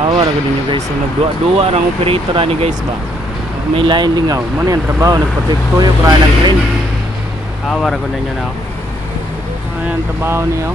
Awa ra gud guys. So nagduwa-duwa rang operator ani guys ba. May lain lingaw. Mo yung trabaho nagpatuyok ra ng crane. Awa ra gud ninyo na. Ayan trabaho niyo.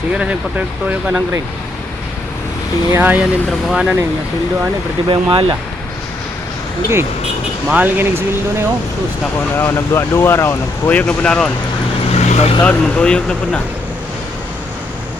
Sige ra sing patuyok-tuyok ka crane. Tingihayan din trabaho na ni. Pildo ani, pwede ba yung mahala? Okay. Mahal kinig sweldo ni oh. Sus nako na nagduwa-duwa raw, nagtuyok na po na ron. Tawad mo tuyok na po na.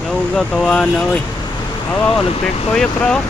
Naugaw tawa na oy. Awa, oh, nagtuyok raw.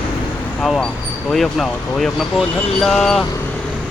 Awa, tuyok na oh, tuyok na po. Hala.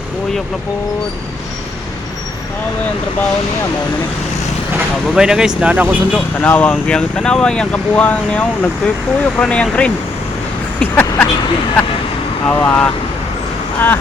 Tuyok na po. Awa yung trabaho niya, mao na ni. Ah, babay na guys, daan ako sundo. Tanawang yang tanawang yang kabuhang niya, oh. nagtuyok ra na yang crane. Awa. Ah,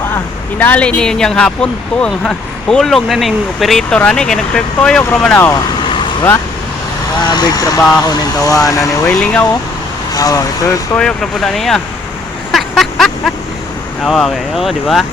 ah, pinali niyo niyang hapon to. Hulog na ning operator ani kay nagtuyok ra man ako. Diba? Ah, big trabaho ning tawanan ni Wailing oh. Awa, tuyok na po na niya. Awa, okay. Oh, di ba?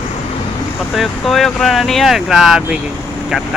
Patuyok-tuyok ra na niya. Grabe. Kata